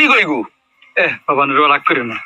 লইগু এ বাবা নুরু রাগ করে না।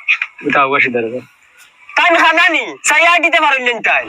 এটা আবাসী দাঁড়াবে তাই খানানি চাইয়া দিতে পারেন তাই।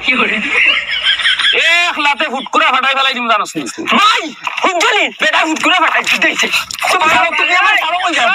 এক লাতে ফুট করে ফাটাই ফেলাই দিম জানোস নি ভাই হুজলি বেটা হুট করে পাঠাই দিতেছে তুমি আমার ভালো কই যাও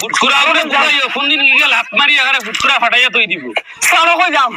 ফুট করে আলো যাইও কোন দিন গিয়ে লাত মারি আগারে ফুট করে ফাটাইয়া তুই দিব। সালো কই যাম।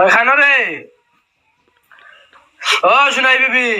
ওইখানে রে ও শুনাই বিবি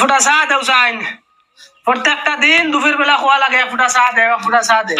ফুটা চা দেও চাইন প্রত্যেকটা দিন দুপুর বেলা খোয়া লাগে এক ফুটা চা দে এক ফুটা চা দে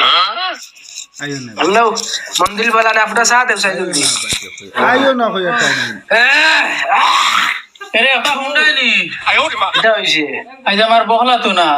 হ্যালো মন্দির বেলা না ফুটা চা দেও চাই জলদি আইও না হয়ে হুন্ডাইলি এটা আমার বহলা তো না।